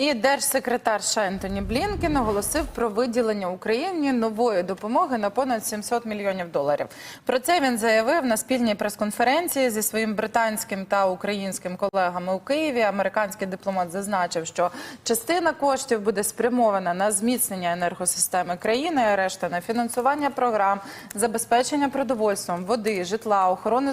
І держсекретар Ентоні Блінкен оголосив про виділення Україні нової допомоги на понад 700 мільйонів доларів. Про це він заявив на спільній прес-конференції зі своїм британським та українським колегами у Києві. Американський дипломат зазначив, що частина коштів буде спрямована на зміцнення енергосистеми країни, а решта на фінансування програм, забезпечення продовольством, води, житла, охорони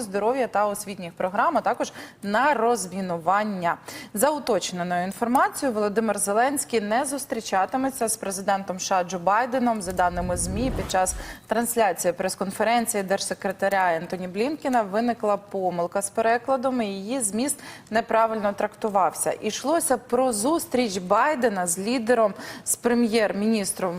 здоров'я та освітніх програм, а також на розмінування. За уточненою інформацією, Володимир Зеленський не зустрічатиметься з президентом США Джо Байденом. За даними змі, під час трансляції прес-конференції держсекретаря Ентоні Блінкіна виникла помилка з перекладом. і Її зміст неправильно трактувався. Ішлося про зустріч Байдена з лідером з прем'єр-міністром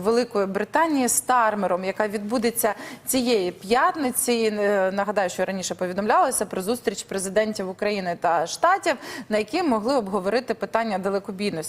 Великої Британії Стармером, яка відбудеться цієї п'ятниці. Е, Нагадаю, що раніше повідомлялося про зустріч президентів України та штатів, на якій могли обговорити питання далекобійності